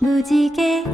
무지개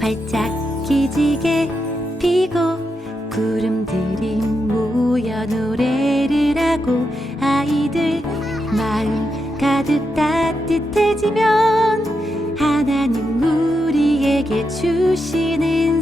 활짝 기지개 피고 구름들이 모여 노래를 하고 아이들 마음 가득 따뜻해지면 하나님 우리에게 주시는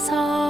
So.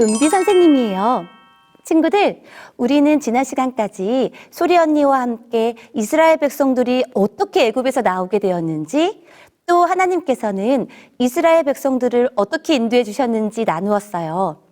은비 선생님이에요. 친구들, 우리는 지난 시간까지 소리 언니와 함께 이스라엘 백성들이 어떻게 애굽에서 나오게 되었는지, 또 하나님께서는 이스라엘 백성들을 어떻게 인도해 주셨는지 나누었어요.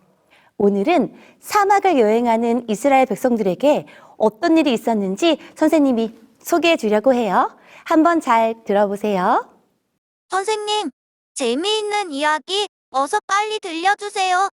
오늘은 사막을 여행하는 이스라엘 백성들에게 어떤 일이 있었는지 선생님이 소개해 주려고 해요. 한번 잘 들어보세요. 선생님, 재미있는 이야기 어서 빨리 들려주세요.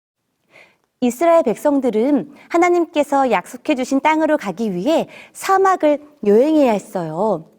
이스라엘 백성들은 하나님께서 약속해 주신 땅으로 가기 위해 사막을 여행해야 했어요.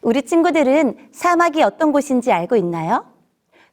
우리 친구들은 사막이 어떤 곳인지 알고 있나요?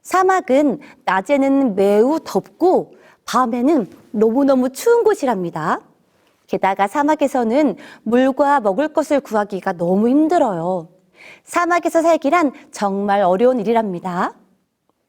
사막은 낮에는 매우 덥고 밤에는 너무너무 추운 곳이랍니다. 게다가 사막에서는 물과 먹을 것을 구하기가 너무 힘들어요. 사막에서 살기란 정말 어려운 일이랍니다.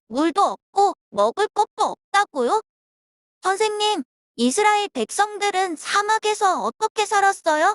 물도 없고 먹을 것도 없다고요? 선생님, 이스라엘 백성들은 사막에서 어떻게 살았어요?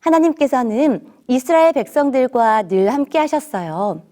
하나님께서는 이스라엘 백성들과 늘 함께 하셨어요.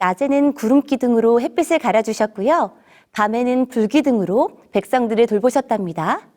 낮에는 구름 기둥으로 햇빛을 가려주셨고요. 밤에는 불 기둥으로 백성들을 돌보셨답니다.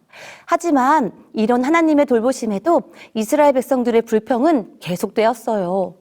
하지만 이런 하나님의 돌보심에도 이스라엘 백성들의 불평은 계속되었어요.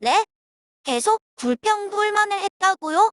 네? 계속 불평불만을 했다고요?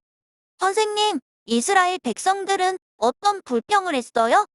선생님, 이스라엘 백성들은 어떤 불평을 했어요?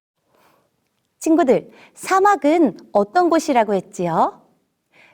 친구들, 사막은 어떤 곳이라고 했지요?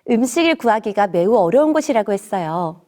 음식을 구하기가 매우 어려운 곳이라고 했어요.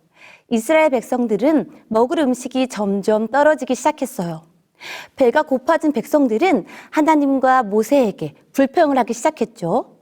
이스라엘 백성들은 먹을 음식이 점점 떨어지기 시작했어요. 배가 고파진 백성들은 하나님과 모세에게 불평을 하기 시작했죠.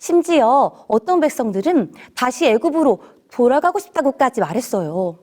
심지어 어떤 백성들은 다시 애굽으로 돌아가고 싶다고까지 말했어요.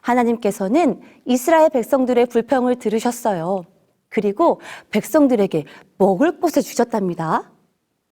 하나님께서는 이스라엘 백성들의 불평을 들으셨어요. 그리고 백성들에게 먹을 것을 주셨답니다.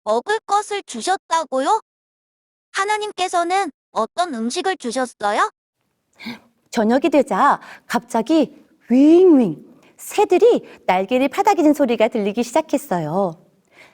먹을 것을 주셨다고요? 하나님께서는 어떤 음식을 주셨어요? 저녁이 되자 갑자기 윙윙 새들이 날개를 파닥이는 소리가 들리기 시작했어요.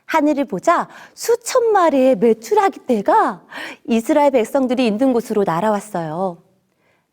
하늘을 보자 수천 마리의 메추라기 떼가 이스라엘 백성들이 있는 곳으로 날아왔어요.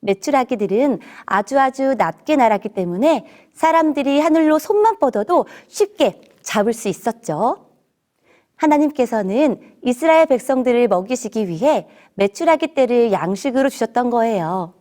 메추라기들은 아주 아주 낮게 날았기 때문에 사람들이 하늘로 손만 뻗어도 쉽게 잡을 수 있었죠. 하나님께서는 이스라엘 백성들을 먹이시기 위해 메추라기 떼를 양식으로 주셨던 거예요.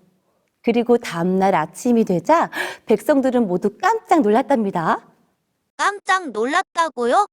그리고 다음날 아침이 되자 백성들은 모두 깜짝 놀랐답니다. 깜짝 놀랐다고요?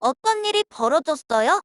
어떤 일이 벌어졌어요?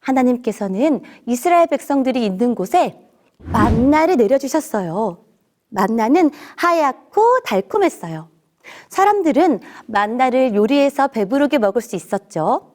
하나님께서는 이스라엘 백성들이 있는 곳에 만나를 내려주셨어요. 만나는 하얗고 달콤했어요. 사람들은 만나를 요리해서 배부르게 먹을 수 있었죠.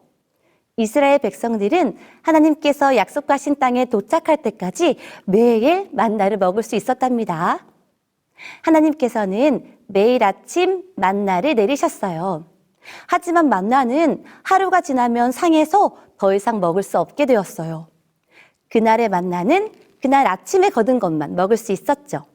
이스라엘 백성들은 하나님께서 약속하신 땅에 도착할 때까지 매일 만나를 먹을 수 있었답니다. 하나님께서는 매일 아침 만나를 내리셨어요. 하지만 만나는 하루가 지나면 상해서 더 이상 먹을 수 없게 되었어요. 그날의 만나는 그날 아침에 거둔 것만 먹을 수 있었죠.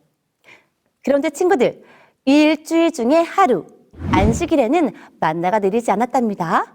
그런데 친구들, 이 일주일 중에 하루, 안식일에는 만나가 내리지 않았답니다.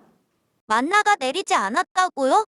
만나가 내리지 않았다고요?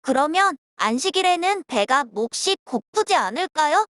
그러면 안식일에는 배가 몹시 고프지 않을까요?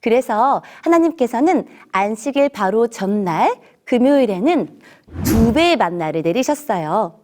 그래서 하나님께서는 안식일 바로 전날 금요일에는 두 배의 만나를 내리셨어요.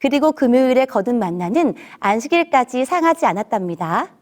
그리고 금요일에 거둔 만나는 안식일까지 상하지 않았답니다.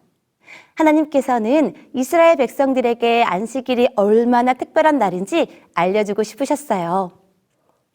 하나님께서는 이스라엘 백성들에게 안식일이 얼마나 특별한 날인지 알려주고 싶으셨어요.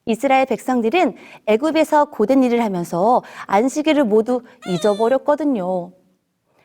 이스라엘 백성들은 애굽에서 고된 일을 하면서 안식일을 모두 잊어버렸거든요.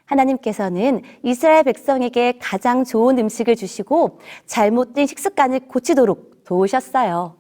하나님께서는 이스라엘 백성에게 가장 좋은 음식을 주시고 잘못된 식습관을 고치도록 도우셨어요.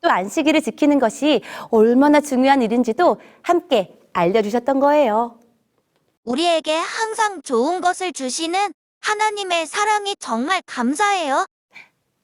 또 안식일을 지키는 것이 얼마나 중요한 일인지도 함께 알려주셨던 거예요. 우리에게 항상 좋은 것을 주시는 하나님의 사랑이 정말 감사해요.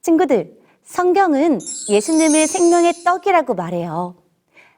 친구들, 성경은 예수님을 생명의 떡이라고 말해요.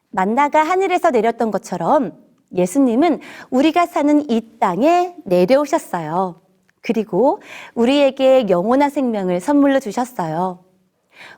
만나가 하늘에서 내렸던 것처럼 예수님은 우리가 사는 이 땅에 내려오셨어요. 그리고 우리에게 영원한 생명을 선물로 주셨어요.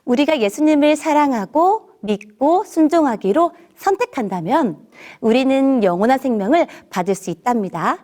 우리가 예수님을 사랑하고 믿고 순종하기로 선택한다면 우리는 영원한 생명을 받을 수 있답니다.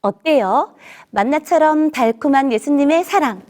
어때요? 만나처럼 달콤한 예수님의 사랑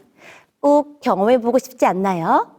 꼭 경험해 보고 싶지 않나요?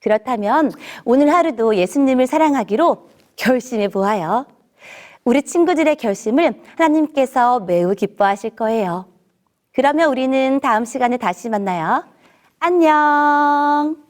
그렇다면 오늘 하루도 예수님을 사랑하기로 결심해 보아요. 우리 친구들의 결심을 하나님께서 매우 기뻐하실 거예요. 그러면 우리는 다음 시간에 다시 만나요. 안녕!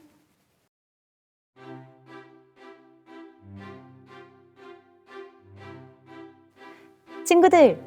친구들,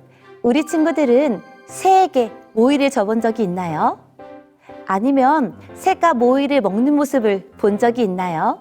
우리 친구들은 새에게 모이를 줘본 적이 있나요? 아니면 새가 모이를 먹는 모습을 본 적이 있나요?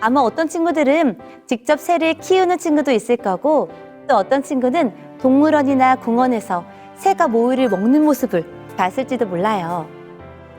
아마 어떤 친구들은 직접 새를 키우는 친구도 있을 거고 또 어떤 친구는 동물원이나 공원에서 새가 모이를 먹는 모습을 봤을지도 몰라요.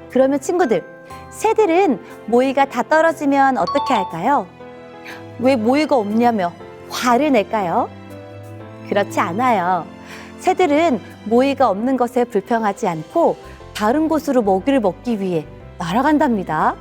그러면 친구들, 새들은 모이가 다 떨어지면 어떻게 할까요? 왜 모이가 없냐며 화를 낼까요? 그렇지 않아요. 새들은 모이가 없는 것에 불평하지 않고 다른 곳으로 먹이를 먹기 위해 날아간답니다.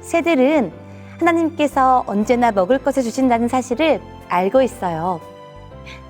새들은 하나님께서 언제나 먹을 것을 주신다는 사실을 알고 있어요.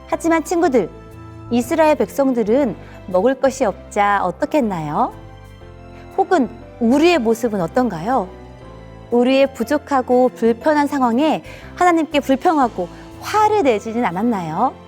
하지만 친구들, 이스라엘 백성들은 먹을 것이 없자 어떻게 했나요? 혹은 우리의 모습은 어떤가요? 우리의 부족하고 불편한 상황에 하나님께 불평하고 화를 내지는 않았나요?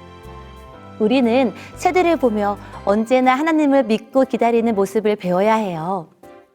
우리는 새들을 보며 언제나 하나님을 믿고 기다리는 모습을 배워야 해요.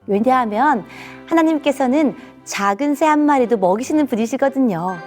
왜냐하면 하나님께서는 작은 새 한 마리도 먹이시는 분이시거든요.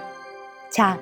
자,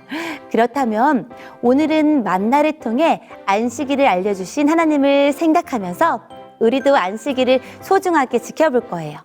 그렇다면 오늘은 만나를 통해 안식일을 알려주신 하나님을 생각하면서 우리도 안식일을 소중하게 지켜볼 거예요.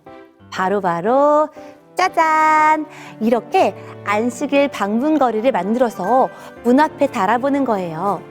바로바로 짜잔! 이렇게 안식일 방문거리를 만들어서 문 앞에 달아보는 거예요.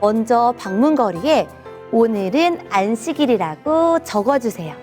먼저 방문거리에 오늘은 안식일이라고 적어주세요.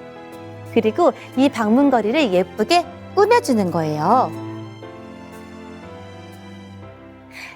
그리고 이 방문거리를 예쁘게 꾸며주는 거예요.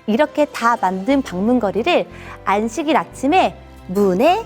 이렇게 다 만든 방문거리를 안식일 아침에 문에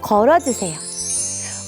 걸어주세요.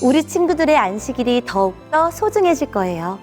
우리 친구들의 안식일이 더욱더 소중해질 거예요.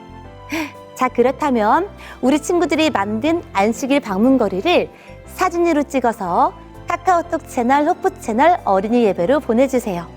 자, 그렇다면 우리 친구들이 만든 안식일 방문거리를 사진으로 찍어서 카카오톡 채널 호프 채널 어린이 예배로 보내주세요.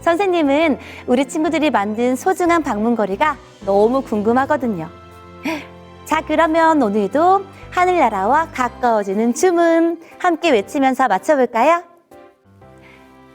선생님은 우리 친구들이 만든 소중한 방문거리가 너무 궁금하거든요. 자, 그러면 오늘도 하늘나라와 가까워지는 주문 함께 외치면서 맞춰볼까요?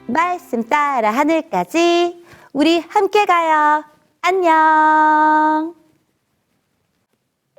말씀 따라 하늘까지 우리 함께 가요. 안녕.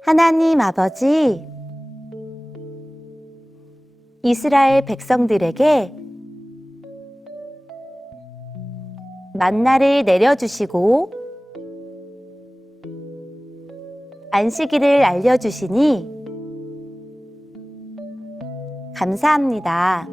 하나님 아버지, 이스라엘 백성들에게 만나를 내려주시고 안식일을 알려주시니 감사합니다.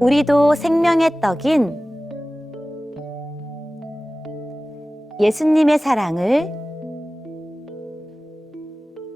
우리도 생명의 떡인 예수님의 사랑을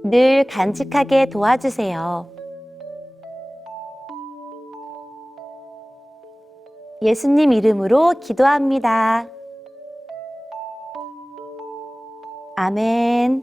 늘 간직하게 도와주세요. 예수님 이름으로 기도합니다. 아멘.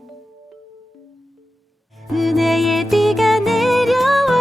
은혜의 비가 내려와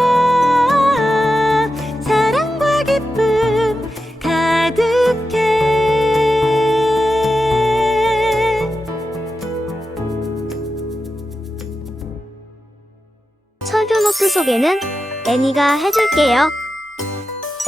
사랑과 기쁨 가득해 설교 노트 소개는 애니가 해줄게요.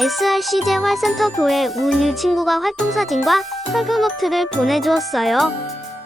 SRC제 활센터 교회 우은유 친구가 활동사진과 설교 노트를 보내주었어요.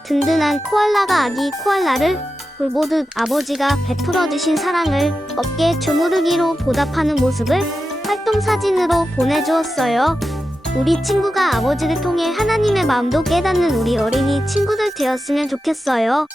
든든한 코알라가 아기 코알라를 돌보듯 아버지가 베풀어 주신 사랑을 어깨 주무르기로 보답하는 모습을 활동사진으로 보내주었어요. 우리 친구가 아버지를 통해 하나님의 마음도 깨닫는 우리 어린이 친구들 되었으면 좋겠어요.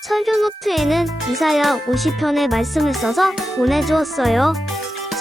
설교 노트에는 이사야 50편의 말씀을 써서 보내주었어요.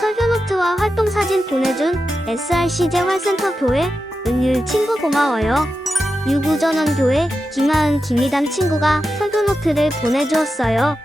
설교 노트와 활동 사진 보내준 SRC제 활센터 교회 은율 친구 고마워요. 유구전원 교회 김하은 김희담 친구가 설교 노트를 보내주었어요.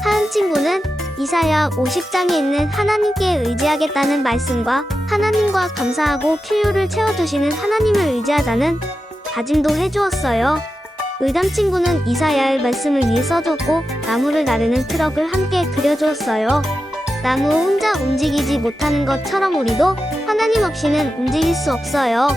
하은 친구는 이사야 50장에 있는 하나님께 의지하겠다는 말씀과 하나님과 감사하고 필요를 채워주시는 하나님을 의지하자는 다짐도 해주었어요. 의담 친구는 이사야의 말씀을 위해 써줬고 나무를 나르는 트럭을 함께 그려주었어요. 나무 혼자 움직이지 못하는 것처럼 우리도 하나님 없이는 움직일 수 없어요.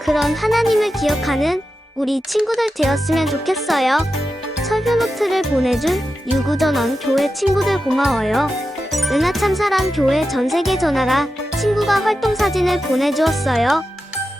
그런 하나님을 기억하는 우리 친구들 되었으면 좋겠어요. 설교 노트를 보내준 유구전원 교회 친구들 고마워요. 은하참 사랑 교회 전 세계 전하라 친구가 활동 사진을 보내주었어요.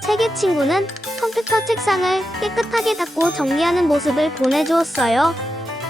세계 친구는 컴퓨터 책상을 깨끗하게 닦고 정리하는 모습을 보내주었어요.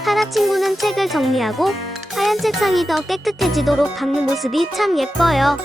하라 친구는 책을 정리하고 하얀 책상이 더 깨끗해지도록 닦는 모습이 참 예뻐요.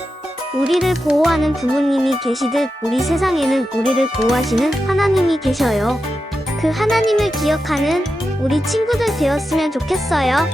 우리를 보호하는 부모님이 계시듯 우리 세상에는 우리를 보호하시는 하나님이 계셔요. 그 하나님을 기억하는 우리 친구들 되었으면 좋겠어요.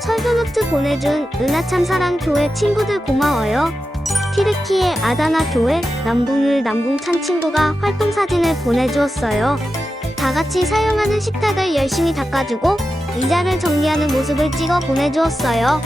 설교노트 보내준 은하참 사랑 교회 친구들 고마워요. 티르키의 아다나 교회 남궁을 남궁찬 친구가 활동 사진을 보내주었어요. 다 같이 사용하는 식탁을 열심히 닦아주고 의자를 정리하는 모습을 찍어 보내주었어요.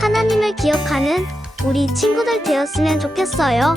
하나님을 기억하는 우리 친구들 되었으면 좋겠어요.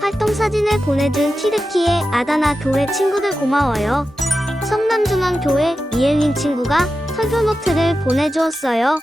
활동 사진을 보내준 티르키의 아다나 교회 친구들 고마워요. 성남중앙교회 이엘린 친구가 설교 노트를 보내주었어요.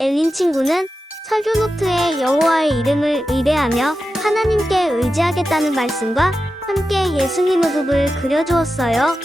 엘린 친구는 설교 노트에 여호와의 이름을 의뢰하며 하나님께 의지하겠다는 말씀과 함께 예수님 무릎을 그려주었어요.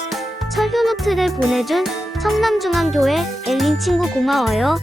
설교 노트를 보내준 성남중앙교회 엘린 친구 고마워요.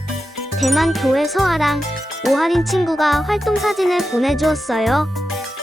대만 교회 서아랑 오하린 친구가 활동 사진을 보내주었어요.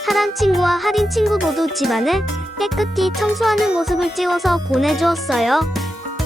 하란 친구와 하린 친구 모두 집안을 깨끗이 청소하는 모습을 찍어서 보내주었어요.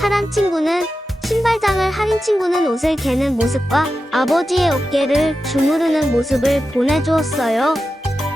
하란 친구는 신발장을 하린 친구는 옷을 개는 모습과 아버지의 어깨를 주무르는 모습을 보내주었어요.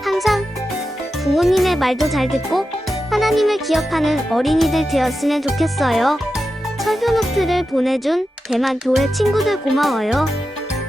항상 부모님의 말도 잘 듣고 하나님을 기억하는 어린이들 되었으면 좋겠어요. 설교 노트를 보내준 대만 교회 친구들 고마워요.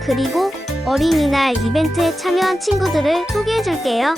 그리고 어린이날 이벤트에 참여한 친구들을 소개해 줄게요.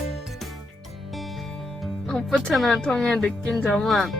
오프 채널을 통해 느낀 점은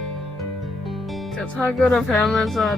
그 사교를 배우면서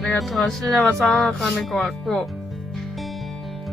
내가 더 실력을 쌓아가는 것 같고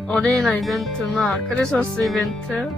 어린이날 이벤트나 크리스마스 이벤트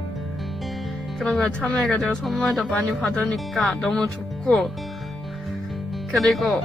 그런 걸 참여해가지고 선물도 많이 받으니까 너무 좋고 그리고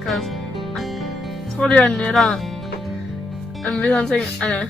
그 아, 소리 언니랑 은비 선생님 아니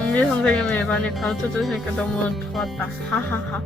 은비 선생님이 많이 가르쳐 주시니까 너무 좋았다. 하하하.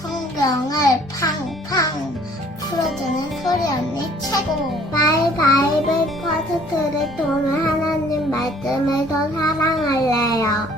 성경을 팡팡 풀어주는 소리 언니 최고. 나의 바이블 퍼스트를 통해 하나님 말씀을 더 사랑할래요.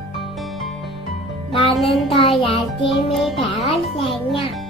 나는 더 열심히 배웠어요.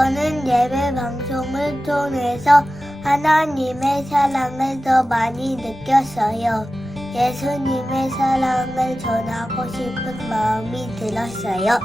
저는 예배 방송을 통해서 하나님의 사랑을 더 많이 느꼈어요. 예수님의 사랑을 전하고 싶은 마음이 들었어요.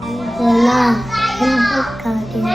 언제나 행복하기는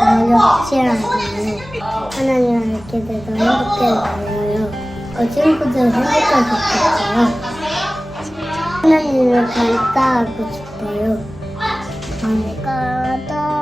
어렵지 않아요. 하나님 알게 돼서 행복해져요. 어, 친구들 행복하겠어요. 하나님을 감사하고 싶어요. 가도와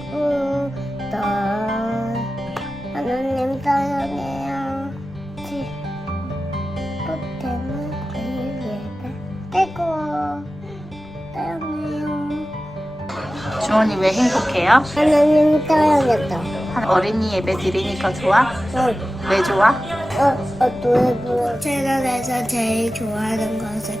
주원이 왜 행복해요? 하나님 사랑했다 한 어린이 예배 드리니까 좋아? 응. 왜 좋아? 어, 어, 노래 부르 채널에서 제일 좋아하는 것은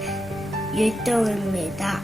율동입니다.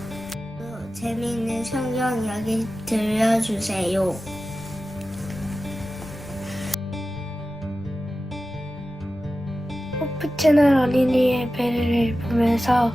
재미있는 성경 이야기 들려주세요. 호프 채널 어린이 예배를 보면서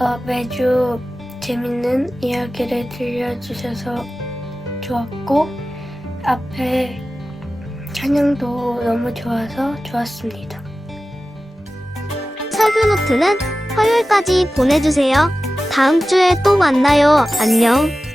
어, 매주 재밌는 이야기를 들려주셔서 좋았고 앞에 찬양도 너무 좋아서 좋았습니다. 설교 노트는 화요일까지 보내주세요. 다음 주에 또 만나요. 안녕.